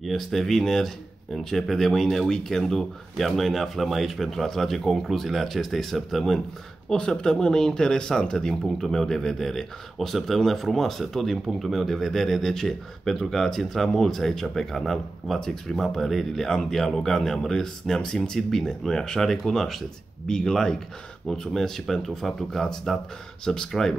Este vineri, începe de mâine weekendul, iar noi ne aflăm aici pentru a trage concluziile acestei săptămâni. O săptămână interesantă din punctul meu de vedere. O săptămână frumoasă, tot din punctul meu de vedere. De ce? Pentru că ați intrat mulți aici pe canal, v-ați exprimat părerile, am dialogat, ne-am râs, ne-am simțit bine. Nu-i așa? Recunoașteți. Big like. Mulțumesc și pentru faptul că ați dat subscribe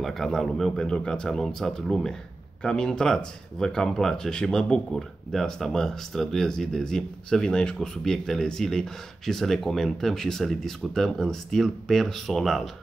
la canalul meu, pentru că ați anunțat lume cam intrați, vă cam place și mă bucur. De asta mă străduiesc zi de zi să vin aici cu subiectele zilei și să le comentăm și să le discutăm în stil personal.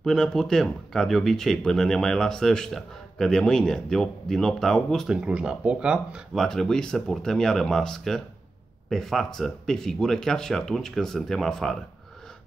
Până putem, ca de obicei, până ne mai lasă ăștia, că de mâine, de 8, din 8 august, în Cluj-Napoca, va trebui să purtăm iară mască pe față, pe figură, chiar și atunci când suntem afară.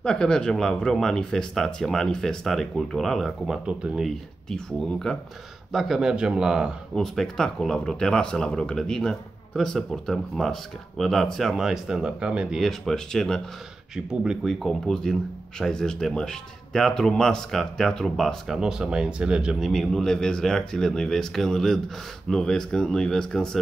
Dacă mergem la vreo manifestație, manifestare culturală, acum tot în ei tifu încă, dacă mergem la un spectacol, la vreo terasă, la vreo grădină, trebuie să purtăm mască. Vă dați seama, ai stand-up comedy, ești pe scenă și publicul e compus din 60 de măști. Teatru Masca, Teatru Basca, nu o să mai înțelegem nimic, nu le vezi reacțiile, nu-i vezi când râd, nu vezi când, nu-i vezi când se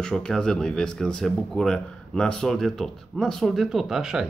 șochează, nu-i vezi când se bucură, nasol de tot. Nasol de tot, așa e.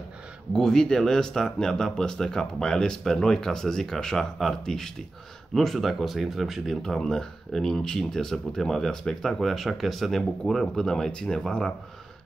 Guvidele ăsta ne-a dat păstă cap, mai ales pe noi, ca să zic așa, artiștii. Nu știu dacă o să intrăm și din toamnă în incinte să putem avea spectacole, așa că să ne bucurăm până mai ține vara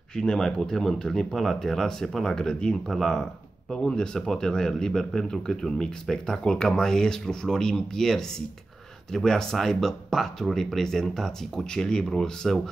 și ne mai putem întâlni pe la terase, pe la grădini, pe la pe unde se poate în aer liber pentru câte un mic spectacol ca maestru Florin Piersic. Trebuia să aibă patru reprezentații cu celebrul său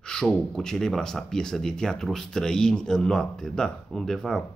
show, cu celebra sa piesă de teatru străini în noapte. Da, undeva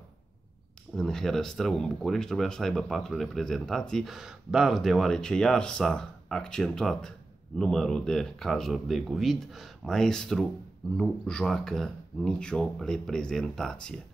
în Herăstrău, în București, trebuia să aibă patru reprezentații, dar deoarece iar s-a accentuat numărul de cazuri de COVID, maestru nu joacă nicio reprezentație.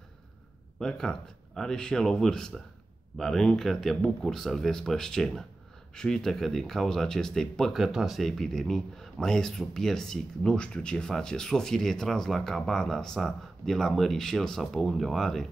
Păcat, are și el o vârstă, dar încă te bucur să-l vezi pe scenă. Și uite că din cauza acestei păcătoase epidemii, maestru Piersic nu știu ce face, s-o fi retras la cabana sa de la Mărișel sau pe unde o are,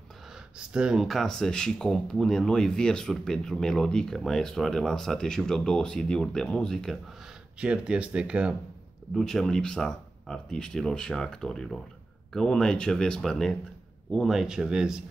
stă în casă și compune noi versuri pentru melodii, că maestru are lansate și vreo două CD-uri de muzică, cert este că ducem lipsa artiștilor și a actorilor. Că una e ce vezi pe net, una e ce vezi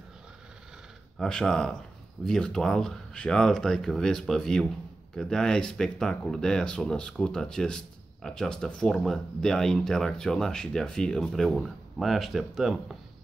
așa virtual și alta e când vezi pe viu. Că de aia e spectacol, de aia s-a născut acest, această formă de a interacționa și de a fi împreună. Mai așteptăm,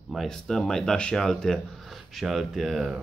mai stăm, mai da și alte și alte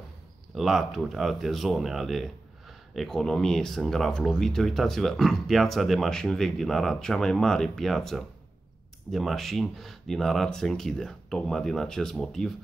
laturi, alte zone ale economiei sunt grav lovite. Uitați-vă, piața de mașini vechi din Arad, cea mai mare piață de mașini din Arad se închide. Tocmai din acest motiv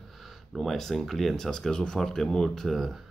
nu mai sunt clienți, a scăzut foarte mult,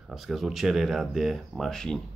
a scăzut cererea de mașini.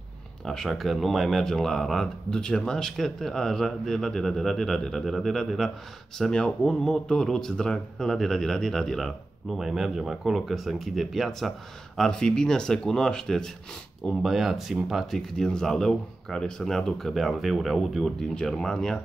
Așa că nu mai mergem la Arad, duce mașcătă Arad, de la de la de la de la de la de la de la de la să-mi iau un motoruț drag, la de la de la de la de la nu mai mergem acolo că se închide piața. Ar fi bine să cunoașteți un băiat simpatic din Zalău care să ne aducă BMW-uri, Audi-uri din Germania,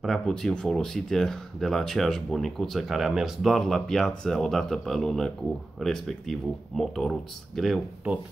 prea puțin folosite de la aceeași bunicuță care a mers doar la piață o dată pe lună cu respectivul motoruț. Greu, tot,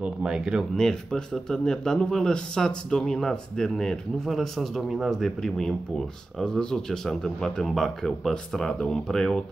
tot mai greu, nervi, peste tot nervi, dar nu vă lăsați dominați de nervi, nu vă lăsați dominați de primul impuls. Ați văzut ce s-a întâmplat în Bacău, pe stradă, un preot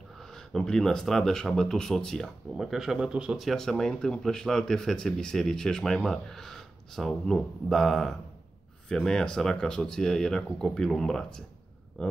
în plină stradă și-a bătut soția. Numai că și-a bătut soția se mai întâmplă și la alte fețe bisericești mai mari. Sau nu, dar femeia săraca soție era cu copilul în brațe.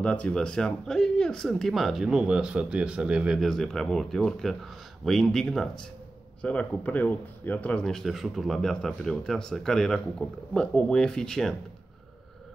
Dați-vă seama, ei, sunt imagini, nu vă sfătuiesc să le vedeți de prea multe ori, că vă indignați. Săracul preot i-a tras niște șuturi la beata preoteasă, care era cu copil. Mă, omul eficient.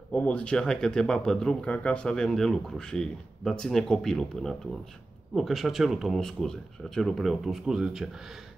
Omul zice, hai că te ba pe drum, că acasă avem de lucru și dar ține copilul până atunci. Nu, că și-a cerut omul scuze. Și-a cerut preotul scuze, zice,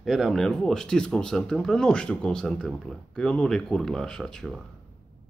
eram nervos, știți cum se întâmplă? Nu știu cum se întâmplă, că eu nu recurg la așa ceva.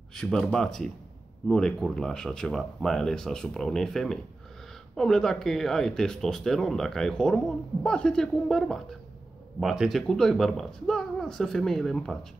Și bărbații nu recurg la așa ceva, mai ales asupra unei femei. Omule, dacă ai testosteron, dacă ai hormon, bate-te cu un bărbat. Bate-te cu doi bărbați. Da, lasă femeile în pace.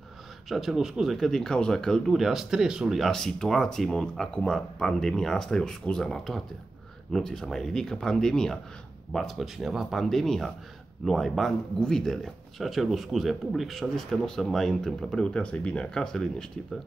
Și a cerut scuze că din cauza căldurii, a stresului, a situației, acum pandemia asta e o scuză la toate. Nu ți se mai ridică pandemia bați pe cineva, pandemia, nu ai bani, guvidele. Și a cerut scuze public și a zis că nu o să mai întâmplă. Preotea să-i bine acasă, liniștită.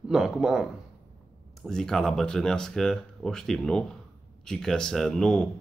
Nu, acum, zic ca la bătrânească, o știm, nu? Ci că să nu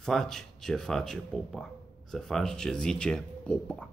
Faci ce face popa. Să faci ce zice popa.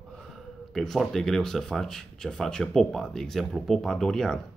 Că e foarte greu să faci ce face popa. De exemplu, popa Dorian.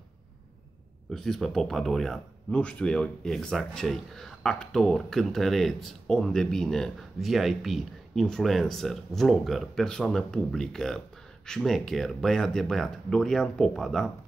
Îl știți pe popa Dorian? Nu știu eu exact ce Actor, cântăreț, om de bine, VIP, influencer, vlogger, persoană publică, șmecher, băiat de băiat. Dorian Popa, da?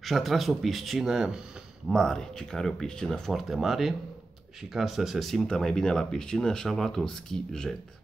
Și a tras o piscină mare, ci care o piscină foarte mare și ca să se simtă mai bine la piscină și-a luat un ski jet.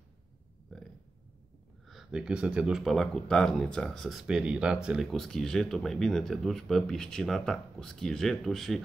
Decât să te duci pe la cu tarnița, să sperii rațele cu schijetul, mai bine te duci pe piscina ta cu schijetul și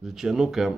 zice nu că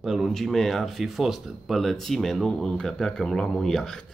pe lungime ar fi fost, pe lățime nu încăpea că îmi luam un iaht.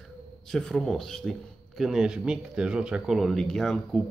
Ce frumos, știi? Când ești mic, te joci acolo în Ligian cu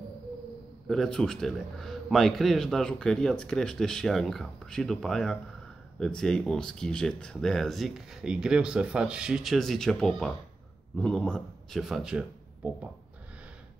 rățuștele. Mai crești, dar jucăria îți crește și ea în cap. Și după aia îți iei un schijet. De aia zic, e greu să faci și ce zice popa, nu numai ce face popa.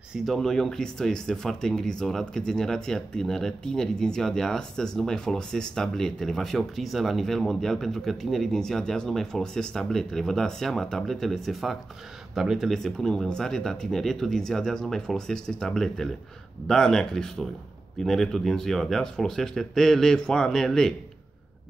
Și domnul Ion Cristo este foarte îngrizorat că generația tânără, tinerii din ziua de astăzi nu mai folosesc tabletele. Va fi o criză la nivel mondial pentru că tinerii din ziua de azi nu mai folosesc tabletele. Vă dați seama, tabletele se fac, tabletele se pun în vânzare, dar tineretul din ziua de azi nu mai folosește tabletele. Danea Cristoiu, tineretul din ziua de azi folosește telefoanele.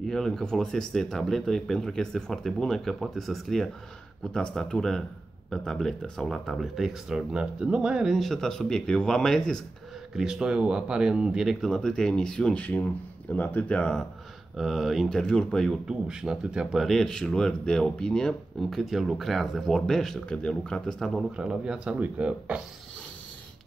El încă folosește tabletă pentru că este foarte bună, că poate să scrie cu tastatură pe tabletă sau la tabletă, extraordinar. Nu mai are nici atâta subiecte. Eu v-am mai zis, Cristoiu apare în direct în atâtea emisiuni și în, în atâtea uh, interviuri pe YouTube și în atâtea păreri și luări de opinie, încât el lucrează, vorbește, că de lucrat ăsta nu lucra la viața lui, că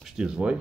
știți voi,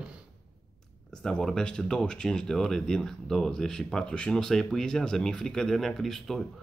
ăsta vorbește 25 de ore din 24 și nu se epuizează, mi frică de nea Cristoiu.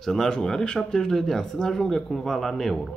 Să n-ajungă, are 72 de ani, să n-ajungă cumva la neuro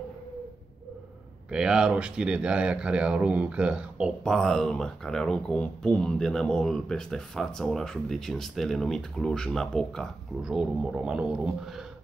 Că iar o știre de aia care aruncă o palmă, care aruncă un pum de nămol peste fața orașului de 5 stele numit Cluj-Napoca, Clujorum Romanorum,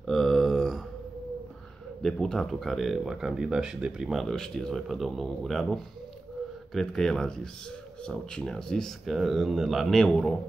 uh, deputatul care va candida și de primar, îl știți voi pe domnul Ungureanu, cred că el a zis, sau cine a zis, că în, la neuro,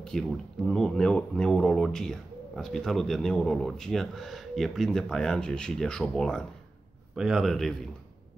nu, neo, neurologie, la spitalul de neurologie, e plin de paianjeni și de șobolani. Păi iară revin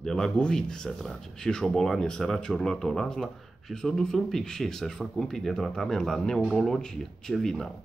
de la Guvid se trage. Și șobolanii săraci au luat o razna și s-au dus un pic și ei să-și facă un pic de tratament la neurologie. Ce vină au?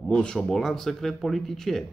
Mulți șobolani să cred politicieni.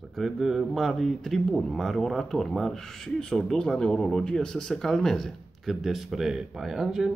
Să cred mari tribuni, mari oratori, mari... și s-au dus la neurologie să se calmeze. Cât despre paianjen,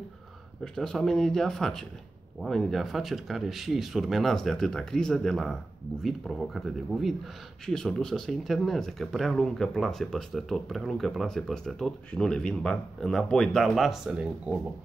ăștia sunt oamenii de afaceri oamenii de afaceri care și surmenați de atâta criză, de la COVID, provocate de COVID, și s-au dus să se interneze, că prea lungă plase peste tot, prea lungă plase peste tot și nu le vin bani înapoi, dar lasă-le încolo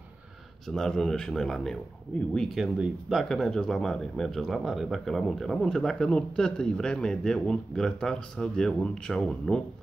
să ne ajungem și noi la neuro. E weekend, e, dacă mergeți la mare, mergeți la mare, dacă la munte, la munte, dacă nu, tot e vreme de un grătar sau de un ceaun, nu?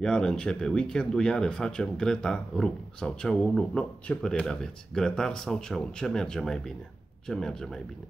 Iar începe weekendul, iar facem Greta Ru sau Ceau nu. No, ce părere aveți? Gretar sau Ceaun? Ce merge mai bine? Ce merge mai bine?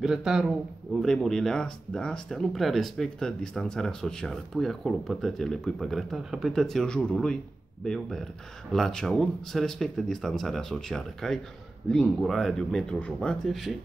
Gretarul, în vremurile de astea, nu prea respectă distanțarea socială. Pui acolo pătătele, pui pe gretar și pe în jurul lui bei o bere. La ceaun se respectă distanțarea socială, că ai lingura aia de un metru jumate și,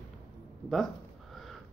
da?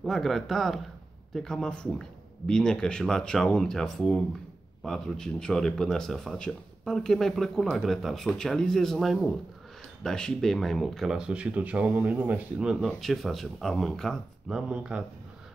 La gretar te cam afumi. Bine că și la ceaun te afumi 4-5 ore până să face, parcă e mai plăcut la grătar, socializezi mai mult, dar și bei mai mult, că la sfârșitul ceaunului nu mai știi, nu, nu, ce facem? Am mâncat? N-am mâncat?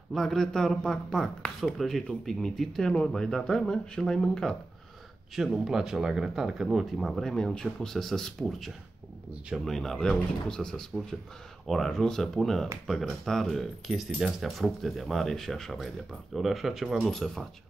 La grătar, pac, pac, s-a prăjit un pic mititelo, l-ai dat amă și l-ai mâncat. Ce nu-mi place la grătar, că în ultima vreme a început să se spurce, zicem noi în Ardeu, a început să se spurce, ori ajuns să pună pe grătar chestii de astea, fructe de mare și așa mai departe. Ori așa ceva nu se face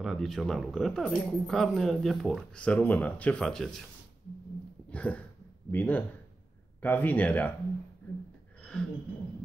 tradiționalul grătar e cu carne de porc. Să rămână. Ce faceți? Bine? Ca vinerea.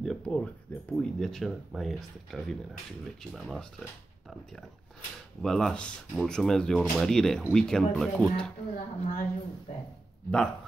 De porc, de pui, de ce mai este? Ca vinerea și vecina noastră, Tantiani. Vă las. Mulțumesc de urmărire. Weekend plăcut. Da.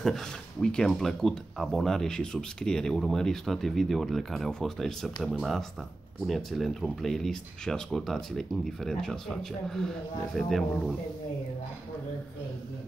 Weekend plăcut, abonare și subscriere. Urmăriți toate videourile care au fost aici săptămâna asta puneți-le într-un playlist și ascultați-le, indiferent ce ați face. Ne vedem luni.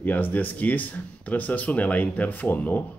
I-ați deschis? Trebuie să sune la interfon, nu?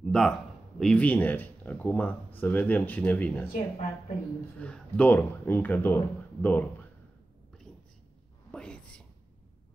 Da, îi vineri. Acum să vedem cine vine. Dorm, încă dorm. dorm. Prinți, băieți,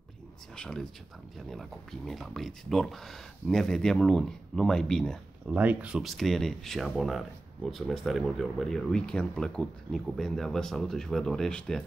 prinți, așa le zice tantiane la copiii mei, la băieți, dorm. Ne vedem luni, numai bine. Like, subscriere și abonare. Mulțumesc tare mult de urmărire. Weekend plăcut. Nicu Bendea vă salută și vă dorește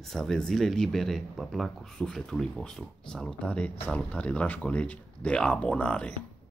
să aveți zile libere, vă plac cu sufletului vostru. Salutare, salutare, dragi colegi, de abonare!